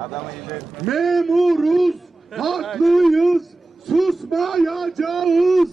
Adamı iyice Memuruz, haklıyız, susmayacağız.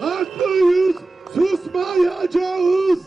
Haklıyız, susmayacağız.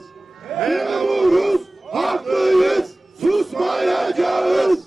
Memuruz, haklıyız, susmayacağız.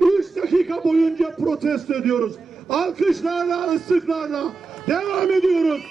Üç dakika boyunca protesto ediyoruz. Alkışlarla, ıslıklarla devam ediyoruz.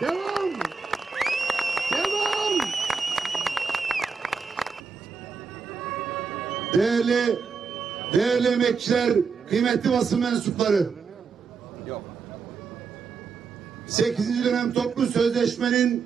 Devam. Devam. Değerli, değerli emekçiler, kıymetli basın mensupları. yok. 8. dönem toplu sözleşmenin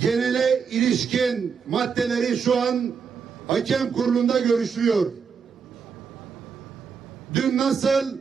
genele ilişkin maddeleri şu an hakem kurulunda görüşülüyor. Dün nasıl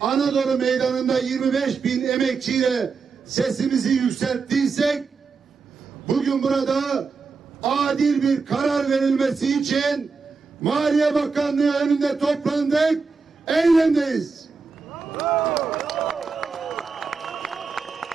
Anadolu meydanında 25 bin emekçiyle sesimizi yükselttiysek bugün burada adil bir karar verilmesi için Maliye Bakanlığı önünde toplandık, eylemdeyiz.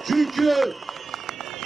Çünkü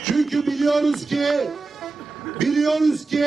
çünkü biliyoruz ki biliyoruz ki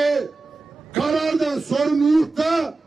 kararda sorumluluk da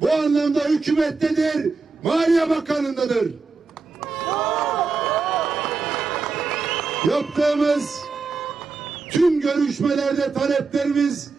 bu anlamda hükümettedir, Maliye Bakanı'ndadır. Yaptığımız tüm görüşmelerde taleplerimiz,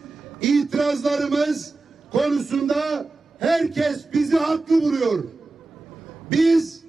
itirazlarımız konusunda herkes bizi haklı buluyor. Biz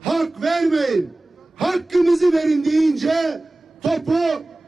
hak vermeyin, hakkımızı verin deyince topu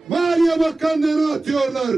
Maliye Bakanlığı'na atıyorlar.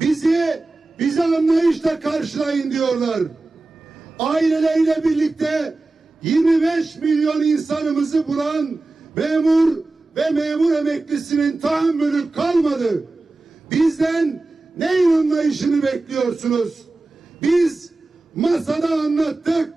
Bizi, bizi anlayışla karşılayın diyorlar. Aileleriyle birlikte 25 milyon insanımızı bulan memur ve memur emeklisinin tahammülü kalmadı. Bizden neyin anlayışını bekliyorsunuz? Biz masada anlattık,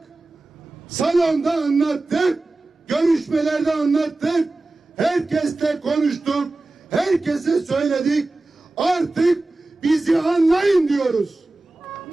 salonda anlattık, görüşmelerde anlattık, herkesle konuştuk, herkese söyledik. Artık bizi anlayın diyoruz.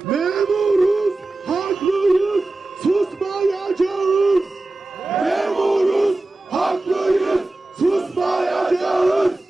Memuruz, haklıyız, susmayacağız. Memuruz, haklıyız, susmayacağız.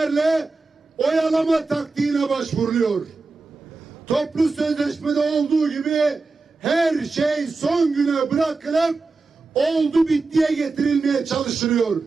Görüşmelerle oyalama taktiğine başvuruluyor. Toplu sözleşmede olduğu gibi her şey son güne bırakılıp oldu bittiye getirilmeye çalışılıyor.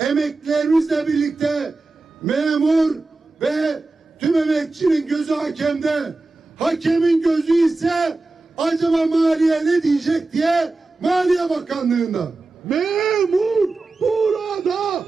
Emeklerimizle birlikte memur ve tüm emekçinin gözü hakemde. Hakemin gözü ise acaba maliye ne diyecek diye Maliye Bakanlığı'nda. Memur burada,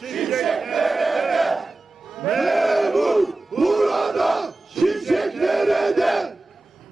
şimşek nerede? Memur burada, şimşek nerede?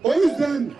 O yüzden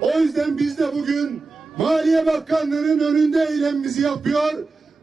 o yüzden biz de bugün Maliye Bakanlığı'nın önünde eylemimizi yapıyor.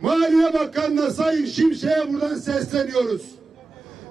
Maliye Bakanı'na Sayın Şimşek'e buradan sesleniyoruz.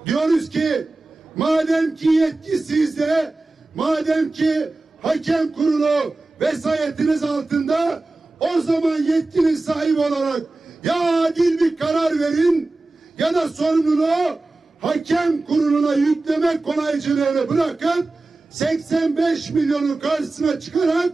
Diyoruz ki madem ki yetki sizde, madem ki hakem kurulu vesayetiniz altında o zaman yetkinin sahibi olarak ya adil bir karar verin ya da sorumluluğu hakem kuruluna yükleme kolaycılığını bırakıp 85 milyonu karşısına çıkarak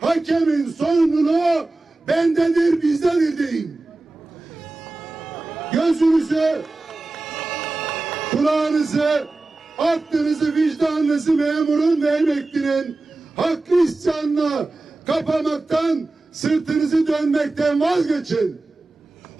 hakemin sorumluluğu bendedir bizdedir deyin. Gözünüzü, kulağınızı, aklınızı, vicdanınızı memurun ve emeklinin haklı isyanına kapamaktan, sırtınızı dönmekten vazgeçin.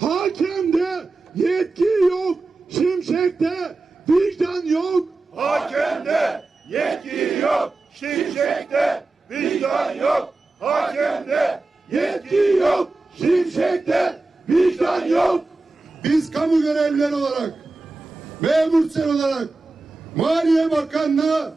Hakemde yetki yok, şimşekte vicdan yok. Hakemde yetki yok, şimşekte vicdan yok. Hakemde Yetki yok, şimşekte vicdan yok. Biz kamu görevlileri olarak, memurlar olarak Maliye Bakanı'na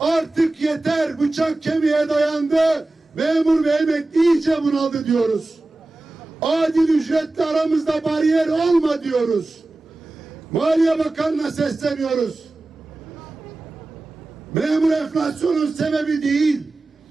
artık yeter bıçak kemiğe dayandı, memur ve emekli iyice bunaldı diyoruz. Adil ücretle aramızda bariyer olma diyoruz. Maliye Bakanı'na sesleniyoruz. Memur enflasyonun sebebi değil,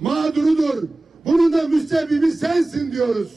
mağdurudur. Bunun da müsebbibi sensin diyoruz.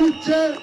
Bütçe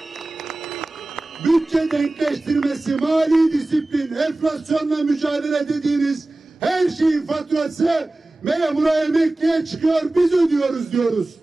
bütçe denkleştirmesi, mali disiplin, enflasyonla mücadele dediğiniz her şeyin faturası memura emekliye çıkıyor, biz ödüyoruz diyoruz.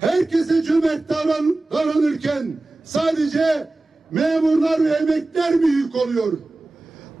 Herkese cömert davran, davranırken sadece memurlar ve emekliler mi yük oluyor?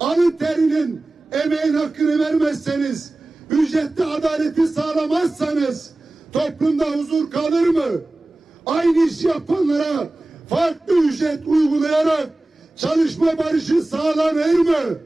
Alın terinin, emeğin hakkını vermezseniz, ücretli adaleti sağlamazsanız toplumda huzur kalır mı? Aynı iş yapanlara farklı ücret uygulayarak çalışma barışı sağlanır mı?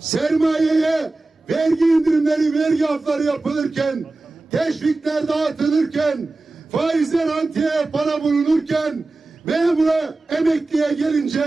Sermayeye vergi indirimleri, vergi afları yapılırken, teşvikler dağıtılırken, faizler antiyeye para bulunurken, memura emekliye gelince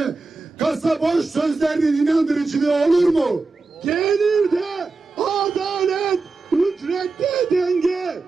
kasa boş sözlerinin inandırıcılığı olur mu? Gelirde adalet, ücrette denge.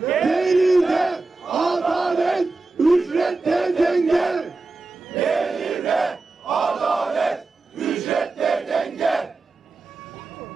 Gelirde adalet, ücrette denge.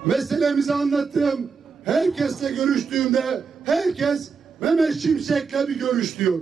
Meselemizi anlattığım herkesle görüştüğümde herkes Mehmet Şimşek'le bir görüş diyor.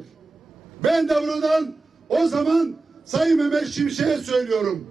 Ben de buradan o zaman Sayın Mehmet Şimşek'e söylüyorum.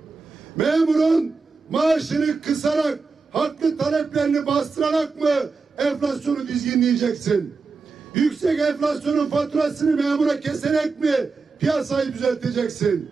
Memurun maaşını kısarak haklı taleplerini bastırarak mı enflasyonu dizginleyeceksin? Yüksek enflasyonun faturasını memura keserek mi piyasayı düzelteceksin?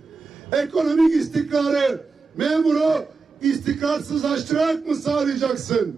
Ekonomik istikrarı memuru istikrarsızlaştırarak mı sağlayacaksın?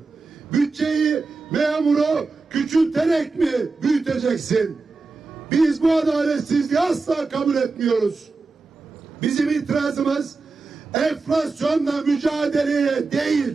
Bütçeyi memuru küçülterek mi büyüteceksin? Biz bu adaletsizliği asla kabul etmiyoruz. Bizim itirazımız enflasyonla mücadeleye değil.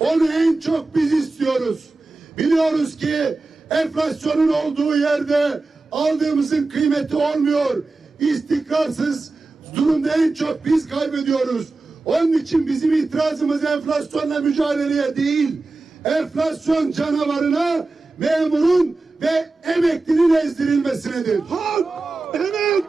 Onu en çok biz istiyoruz. Biliyoruz ki enflasyonun olduğu yerde aldığımızın kıymeti olmuyor. İstikrarsız durumda en çok biz kaybediyoruz. Onun için bizim itirazımız enflasyonla mücadeleye değil. Enflasyon canavarına memurun ve emeklinin ezdirilmesinedir. Hak, emek,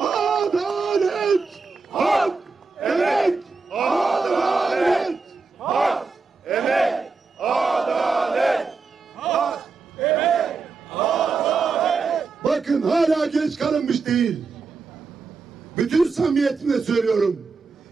adalet. Hak, emek, adalet. Hak, emek, adalet. Bakın hala geç kalınmış değil. Bütün samimiyetimle söylüyorum.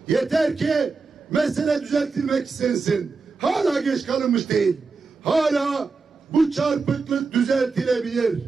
Yeter ki mesele düzeltilmek istensin. Hala geç kalınmış değil. Hala bu çarpıklık düzeltilebilir.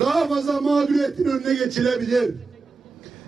Daha fazla mağduriyetin önüne geçilebilir.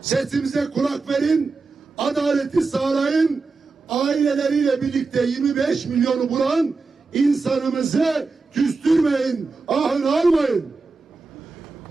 Sesimize kulak verin, adaleti sağlayın, aileleriyle birlikte 25 milyonu bulan insanımızı küstürmeyin, ahını almayın.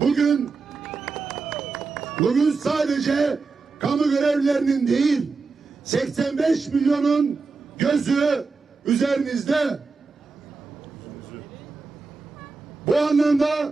Bugün bugün sadece kamu görevlilerinin değil 85 milyonun gözü üzerinizde. Bu anlamda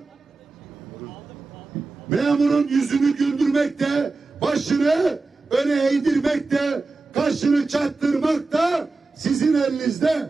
memurun yüzünü güldürmek de başını öne eğdirmek de kaşını çattırmak da sizin elinizde.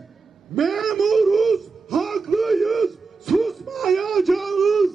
Memuruz, haklıyız, susmayacağız.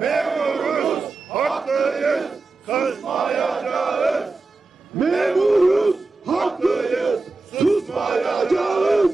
Memuruz, haklıyız, susmayacağız. Memuruz, haklıyız, susmayacağız.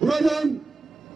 Buradan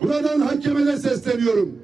buradan hakemede sesleniyorum.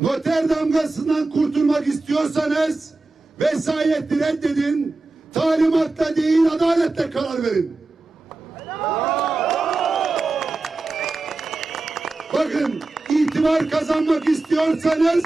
Noter damgasından kurtulmak istiyorsanız vesayeti reddedin. Talimatla değil adaletle karar verin. Bakın itibar kazanmak istiyorsanız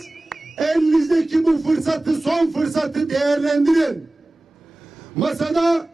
elinizdeki bu fırsatı son fırsatı değerlendirin. Masada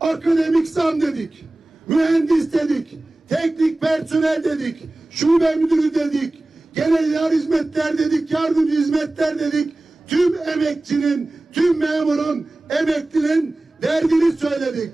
akademik zam dedik, mühendis dedik, teknik personel dedik, şube müdürü dedik, genel idare hizmetler dedik, yardımcı hizmetler dedik. Tüm emekçinin, tüm memurun, emeklinin derdini söyledik.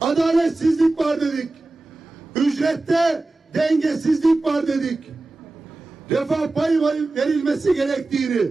Adaletsizlik var dedik. Ücrette dengesizlik var dedik. Refah payı verilmesi gerektiğini,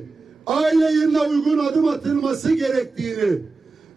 aile yılına uygun adım atılması gerektiğini,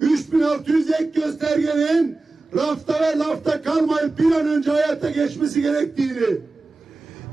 3600 ek göstergenin rafta ve lafta kalmayıp bir an önce hayata geçmesi gerektiğini,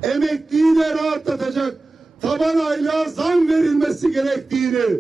emekliyi de rahatlatacak taban aylığa zam verilmesi gerektiğini,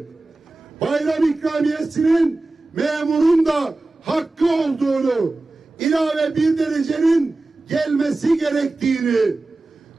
bayram ikramiyesinin memurun da hakkı olduğunu, ilave bir derecenin gelmesi gerektiğini,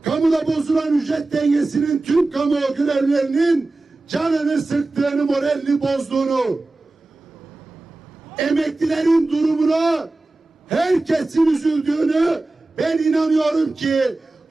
kamuda bozulan ücret dengesinin tüm kamu görevlilerinin canını sıktığını, moralini bozduğunu, emeklilerin durumuna herkesin üzüldüğünü ben inanıyorum ki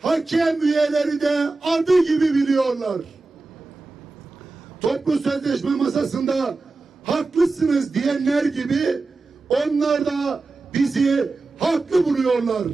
hakem üyeleri de adı gibi biliyorlar. Toplu sözleşme masasında haklısınız diyenler gibi onlar da bizi haklı buluyorlar.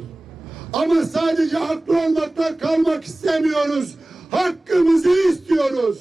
Ama sadece haklı olmakla kalmak istemiyoruz. Hakkımızı istiyoruz.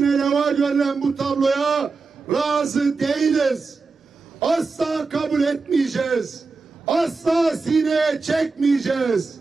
Emeklisine reva görülen bu tabloya razı değiliz. Asla kabul etmeyeceğiz. Asla sineye çekmeyeceğiz.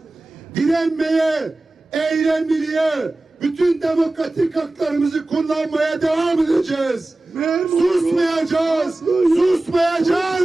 Direnmeye, eylemliliğe, bütün demokratik haklarımızı kullanmaya devam edeceğiz. Susmayacağız, susmayacağız.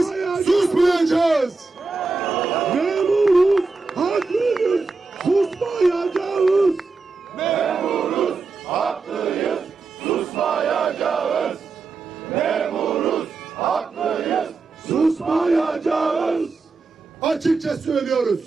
Açıkça söylüyoruz.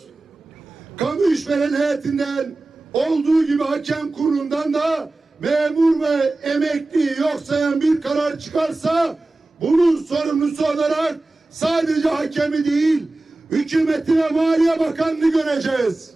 Kamu işveren heyetinden olduğu gibi hakem kurulundan da memur ve emekliyi yok sayan bir karar çıkarsa bunun sorumlusu olarak sadece hakemi değil hükümeti ve maliye bakanını göreceğiz.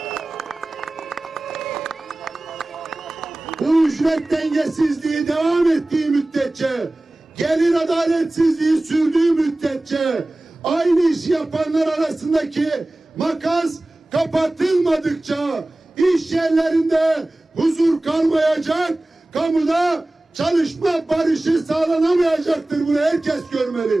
Bu ücret dengesizliği devam ettiği müddetçe, gelir adaletsizliği sürdüğü müddetçe, aynı işi yapanlar arasındaki makas kapatılmadıkça iş yerlerinde huzur kalmayacak, kamuda çalışma barışı sağlanamayacaktır. Bunu herkes görmeli.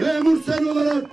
Memur sen olarak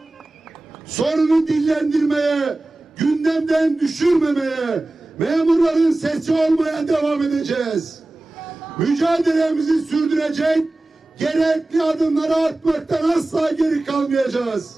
sorunu dillendirmeye, gündemden düşürmemeye, memurların sesi olmaya devam edeceğiz. Mücadelemizi sürdürecek, gerekli adımları atmaktan asla geri kalmayacağız.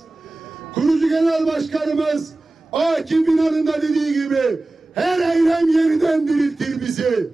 Kurucu Genel Başkanımız Akif İnan'ın da dediği gibi her eylem yeniden diriltir bizi.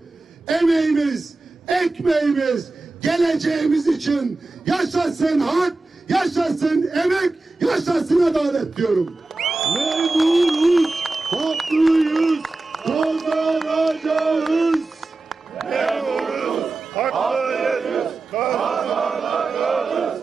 Emeğimiz, ekmeğimiz, geleceğimiz için yaşasın hak, yaşasın emek, yaşasın adalet diyorum. Memuruz, haklıyız, kazanacağız. Memuruz, haklıyız, kazanacağız.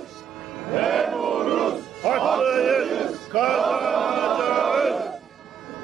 Memuruz, haklıyız, kazanacağız.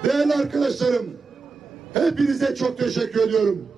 Değerli arkadaşlarım, hepinize çok teşekkür ediyorum.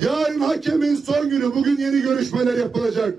Yarın hakemin son günü, bugün yeni görüşmeler yapılacak.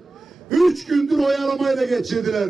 Üç gündür oyalamayla geçirdiler.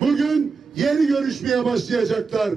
Bugün yeni görüşmeye başlayacaklar.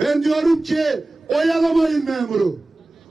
Ben diyorum ki oyalamayın memuru.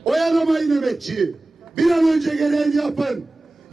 Oyalamayın emekçiyi. Bir an önce gereğini yapın.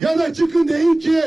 Ya da çıkın deyin ki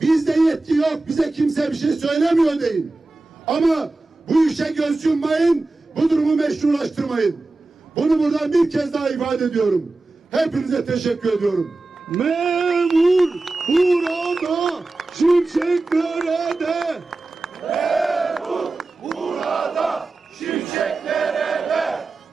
bizde yetki yok, bize kimse bir şey söylemiyor deyin. Ama bu işe göz yummayın, bu durumu meşrulaştırmayın. Bunu buradan bir kez daha ifade ediyorum. Hepinize teşekkür ediyorum. Memur burada, şimşek nerede?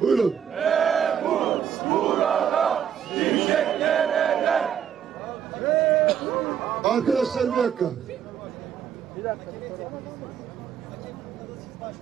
Buyurun. Arkadaşlar bir dakika.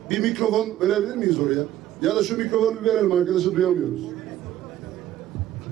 Bir mikrofon verebilir miyiz oraya? Ya da şu mikrofonu verelim arkadaşı duyamıyoruz.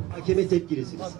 Hakeme tepkilisiniz.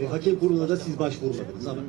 E, hakem kuruluna da siz başvurmadınız ama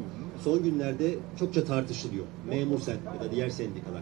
son günlerde çokça tartışılıyor. Memur sen ya da diğer sendikalar.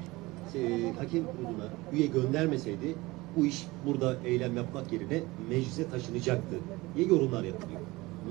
E, hakem kuruluna üye göndermeseydi bu iş burada eylem yapmak yerine meclise taşınacaktı diye yorumlar yapılıyor.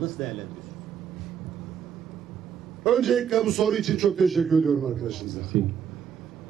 Nasıl değerlendiriyorsunuz? Öncelikle bu soru için çok teşekkür ediyorum arkadaşınıza.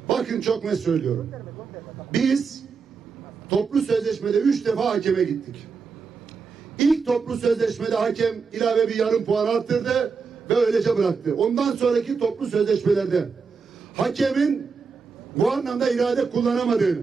Bakın çok net söylüyorum. Biz toplu sözleşmede üç defa hakeme gittik. İlk toplu sözleşmede hakem ilave bir yarım puan arttırdı ve öylece bıraktı. Ondan sonraki toplu sözleşmelerde hakemin bu anlamda irade kullanamadığını,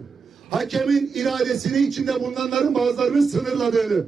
hakemin iradesini içinde bulunanların bazılarının sınırladığını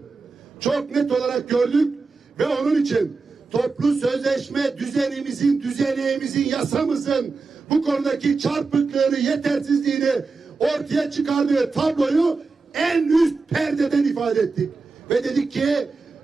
çok net olarak gördük ve onun için toplu sözleşme düzenimizin, düzeneğimizin, yasamızın bu konudaki çarpıklığını, yetersizliğini ortaya çıkardığı tabloyu en üst perdeden ifade ettik. Ve dedik ki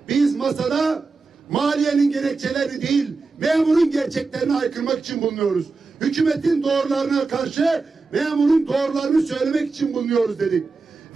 biz masada maliyenin gerekçelerini değil, memurun gerçeklerini aykırmak için bulunuyoruz. Hükümetin doğrularına karşı memurun doğrularını söylemek için bulunuyoruz dedik.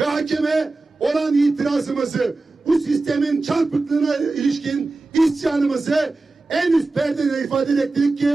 Ve hakeme olan itirazımızı, bu sistemin çarpıklığına ilişkin isyanımızı en üst perdede ifade ettik ki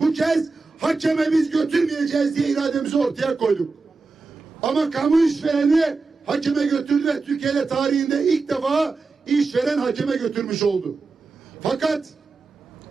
bu kez hakeme biz götürmeyeceğiz diye irademizi ortaya koyduk. Ama kamu işvereni hakeme götürdü ve Türkiye'de tarihinde ilk defa işveren hakeme götürmüş oldu. Fakat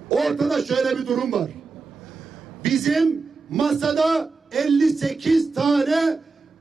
ortada şöyle bir durum var. Bizim masada 58 tane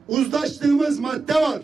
uzlaştığımız madde var.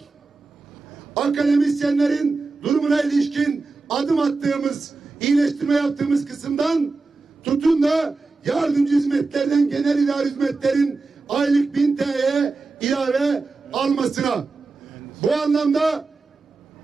Akademisyenlerin durumuna ilişkin adım attığımız, iyileştirme yaptığımız kısımdan tutun da yardımcı hizmetlerden genel idari hizmetlerin aylık 1000 TL'ye ilave almasına. Bu anlamda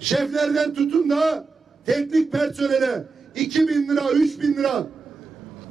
şeflerden tutun da teknik personele 2000 lira, 3000 lira,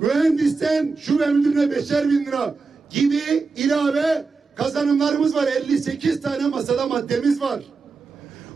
mühendisten şube müdürüne beşer bin lira gibi ilave kazanımlarımız var. 58 tane masada maddemiz var.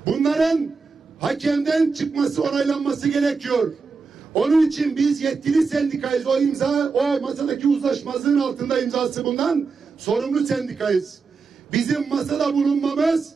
Bunların hakemden çıkması, onaylanması gerekiyor. Onun için biz yetkili sendikayız. O imza, o masadaki uzlaşmazlığın altında imzası bulunan sorumlu sendikayız. Bizim masada bulunmamız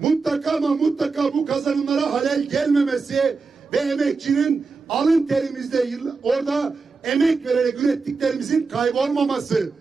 mutlaka ama mutlaka bu kazanımlara halel gelmemesi ve emekçinin alın terimizde orada emek vererek ürettiklerimizin kaybolmaması.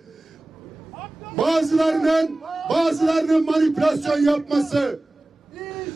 Bazılarının bazılarının manipülasyon yapması,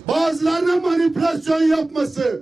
bazılarının manipülasyon yapması,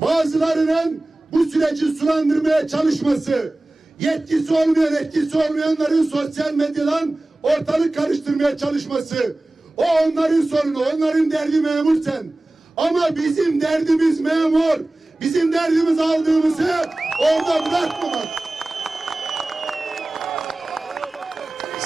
bazılarının bu süreci sulandırmaya çalışması, yetkisi olmayan etkisi olmayanların sosyal medyadan ortalık karıştırmaya çalışması, o onların sorunu, onların derdi memur sen. Ama bizim derdimiz memur, bizim derdimiz aldığımızı orada bırakmamak.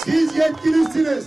Siz yetkilisiniz.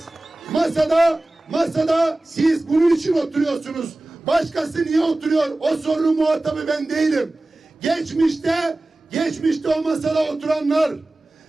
Masada masada siz bunun için oturuyorsunuz. Başkası niye oturuyor? O sorunun muhatabı ben değilim. Geçmişte geçmişte o masada oturanlar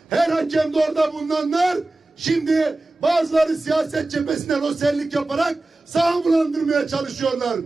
her hakemde orada bulunanlar şimdi bazıları siyaset cephesinden rosellik yaparak sağ bulandırmaya çalışıyorlar.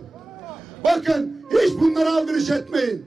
Bakın hiç bunlara aldırış etmeyin.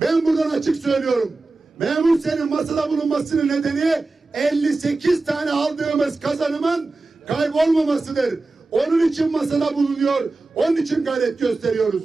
Ben buradan açık söylüyorum. Memur senin masada bulunmasının nedeni 58 tane aldığımız kazanımın kaybolmamasıdır. Onun için masada bulunuyor. Onun için gayret gösteriyoruz.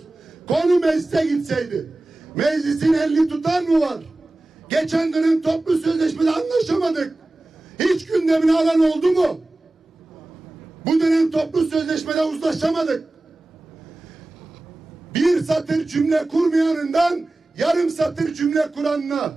Konu meclise gitseydi. Meclisin elini tutan mı var? Geçen dönem toplu sözleşmede anlaşamadık. Hiç gündemine alan oldu mu? Bu dönem toplu sözleşmede uzlaşamadık bir satır cümle kurmayanından yarım satır cümle kuranına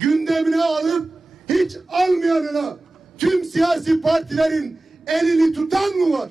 gündemine alıp hiç almayanına tüm siyasi partilerin elini tutan mı var?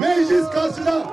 Meclis karşısında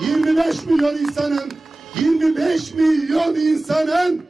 25 milyon insanın 25 milyon insanın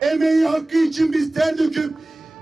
emeği hakkı için biz ter döküp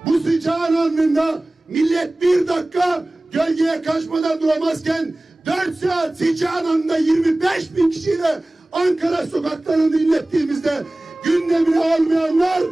bu sıcağın alnında millet bir dakika gölgeye kaçmadan duramazken 4 saat sıcağın alnında 25 bin kişiyle Ankara sokaklarını inlettiğimizde gündemine almayanlar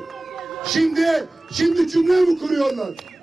şimdi şimdi cümle mi kuruyorlar?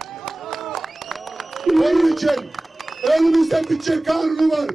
Onun için önümüzde bütçe kanunu var.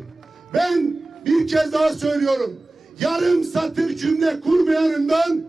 Ben bir kez daha söylüyorum. Yarım satır cümle kurmayanından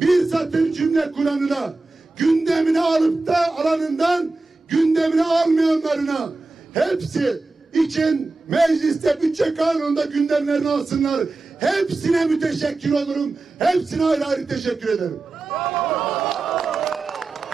bir satır cümle kuranına gündemine alıp da alanından gündemine almayanlarına hepsi için mecliste bütçe kanununda gündemlerini alsınlar. Hepsine müteşekkir olurum. Hepsine ayrı ayrı teşekkür ederim.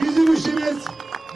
Bizim işimiz,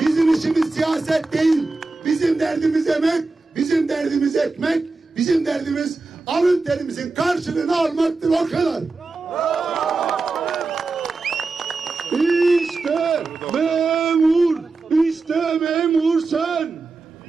bizim işimiz siyaset değil. Bizim derdimiz emek, bizim derdimiz ekmek, bizim derdimiz alın terimizin karşılığını almaktır o kadar. İşte memur, işte memur sen.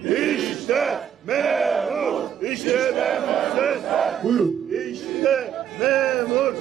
İşte memur, işte memur sen. Buyurun. İşte memur.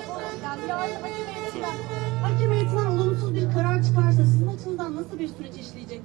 Yani yarın hakim heyetinden, hakim heyetinden olumsuz bir karar çıkarsa sizin açınızdan nasıl bir süreç işleyecek?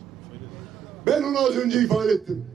Ben onu az önce ifade ettim.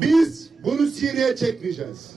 Biz bunu sineye çekmeyeceğiz.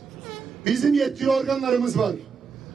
Bizim yetkili organlarımız var.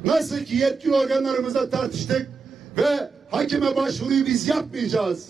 Nasıl ki yetkili organlarımızla tartıştık ve hakime başvuruyu biz yapmayacağız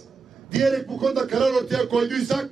diyerek bu konuda karar ortaya koyduysak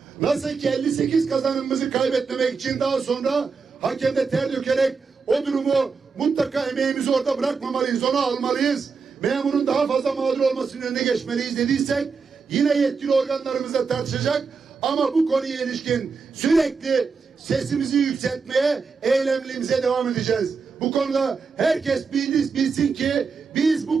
nasıl ki 58 kazanımımızı kaybetmemek için daha sonra hakemde ter dökerek o durumu mutlaka emeğimizi orada bırakmamalıyız, onu almalıyız. Memurun daha fazla mağdur olmasının önüne geçmeliyiz dediysek yine yetkili organlarımızla tartışacak ama bu konuya ilişkin sürekli sesimizi yükseltmeye, eylemliğimize devam edeceğiz. Bu konuda herkes bilsin, bilsin ki biz bu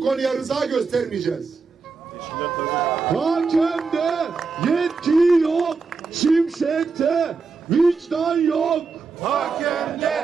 konuya rıza göstermeyeceğiz. Hakemde yetki yok. Şimşekte vicdan yok. Hakemde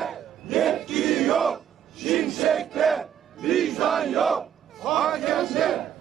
yetki yok. Şimşekte vicdan yok. Hakemde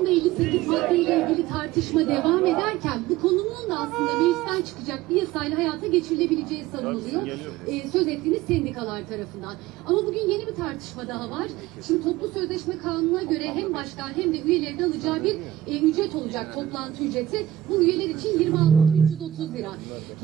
aslında 58 maddeyle ilgili tartışma devam ederken bu konunun da aslında meclisten çıkacak bir yasayla hayata geçirilebileceği savunuluyor. Ee, söz ettiğiniz sendikalar tarafından. Ama bugün yeni bir tartışma daha var. Şimdi toplu sözleşme kanununa göre hem başkan hem de üyelerin alacağı bir e, ücret olacak toplantı ücreti. Bu üyeler için 26.330 lira.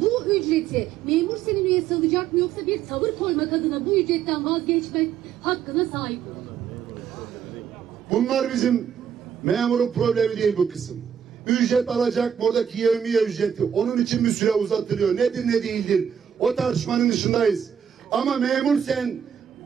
Bu ücreti memur senin üyesi alacak mı yoksa bir tavır koymak adına bu ücretten vazgeçmek hakkına sahip mi? Bunlar bizim memurun problemi değil bu kısım. Ücret alacak buradaki yevmiye ücreti. Onun için bir süre uzatılıyor. Nedir ne değildir. O tartışmanın dışındayız. Ama memur sen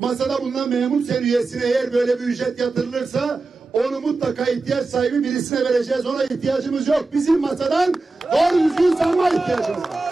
masada bulunan memur sen üyesine eğer böyle bir ücret yatırılırsa onu mutlaka ihtiyaç sahibi birisine vereceğiz. Ona ihtiyacımız yok. Bizim masadan doğru düzgün sanma ihtiyacımız var.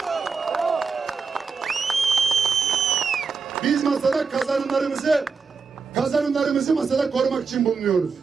Biz masada kazanımlarımızı kazanımlarımızı masada korumak için bulunuyoruz.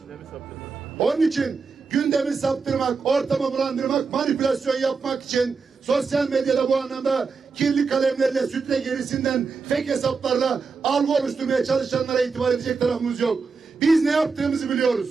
Onun için gündemi saptırmak, ortamı bulandırmak, manipülasyon yapmak için sosyal medyada bu anlamda kirli kalemlerle sütle gerisinden fake hesaplarla algı oluşturmaya çalışanlara itibar edecek tarafımız yok. Biz ne yaptığımızı biliyoruz.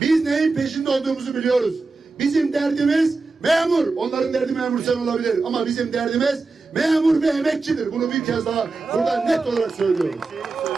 Biz neyin peşinde olduğumuzu biliyoruz. Bizim derdimiz memur. Onların derdi memur sen olabilir. Ama bizim derdimiz memur ve emekçidir. Bunu bir kez daha burada net olarak söylüyorum.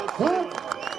Hak,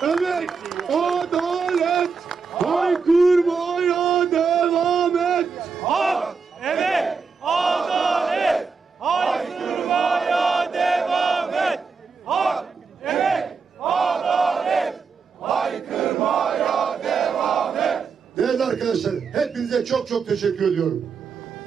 emek, adalet. Haykırmaya devam et. hak, emek, adalet. Haykırmaya devam et. Hak, emek, adalet. Haykırmaya devam et. Değerli arkadaşlar hepinize çok çok teşekkür ediyorum.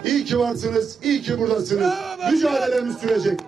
İyi ki varsınız, iyi ki buradasınız. Mücadelemiz sürecek.